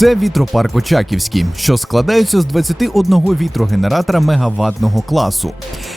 Це вітропарк Очаківський, що складається з 21 вітрогенератора мегаватного класу.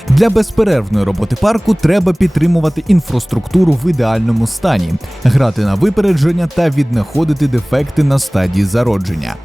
Для безперервної роботи парку треба підтримувати інфраструктуру в ідеальному стані, грати на випередження та віднаходити дефекти на стадії зародження.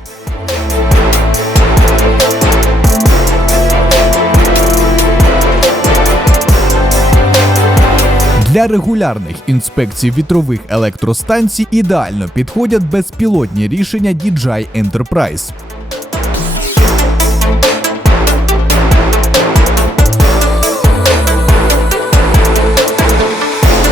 Для регулярних інспекцій вітрових електростанцій ідеально підходять безпілотні рішення DJI Enterprise.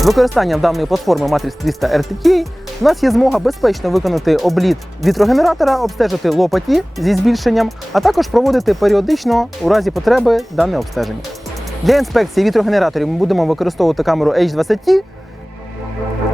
З використанням даної платформи Matrix 300 RTK у нас є змога безпечно виконати обліт вітрогенератора, обстежити лопаті зі збільшенням, а також проводити періодично у разі потреби дане обстеження. Для інспекції вітрогенераторів ми будемо використовувати камеру H20T,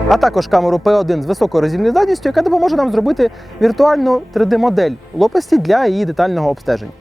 а також камеру P1 з високою роздільною яка допоможе нам зробити віртуальну 3D-модель лопасті для її детального обстеження.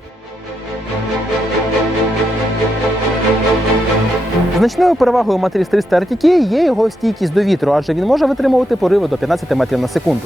Значною перевагою Matrix 300 RTK є його стійкість до вітру, адже він може витримувати пориви до 15 метрів на секунду.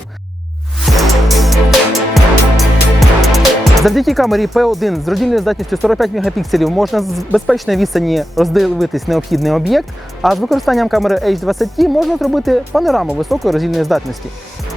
Завдяки камері P1 з роздільною здатністю 45 мегапікселів можна з безпечної відстані роздивитись необхідний об'єкт, а з використанням камери H20T можна зробити панораму високої роздільної здатності.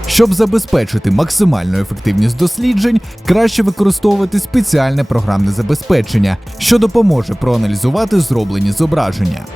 Щоб забезпечити максимальну ефективність досліджень, краще використовувати спеціальне програмне забезпечення, що допоможе проаналізувати зроблені зображення.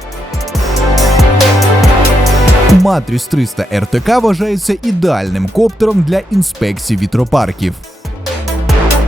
Matrix 300 RTK вважається ідеальним коптером для інспекцій вітропарків.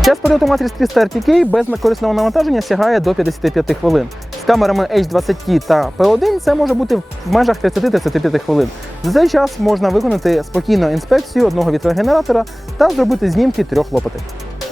Час польоту Matrix 300 RTK без корисного навантаження сягає до 55 хвилин. З камерами H20T та P1 це може бути в межах 30-35 хвилин. За цей час можна виконати спокійно інспекцію одного вітрогенератора та зробити знімки трьох лопатей.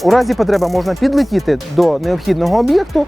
У разі потреби можна підлетіти до необхідного об'єкту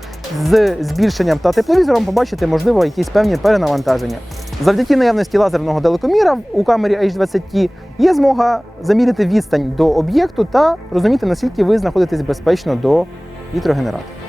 з збільшенням та тепловізором побачити, можливо, якісь певні перенавантаження. Завдяки наявності лазерного далекоміра у камері H20T є змога заміряти відстань до об'єкту та розуміти, наскільки ви знаходитесь безпечно до вітрогенератора.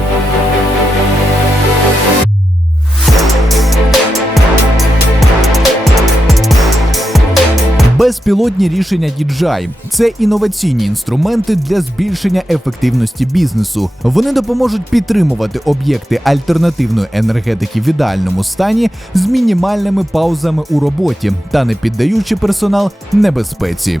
Безпілотні рішення DJI – це інноваційні інструменти для збільшення ефективності бізнесу. Вони допоможуть підтримувати об'єкти альтернативної енергетики в ідеальному стані з мінімальними паузами у роботі та не піддаючи персонал небезпеці.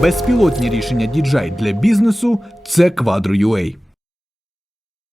Безпілотні рішення DJI для бізнесу це Quadro.ua.